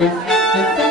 Música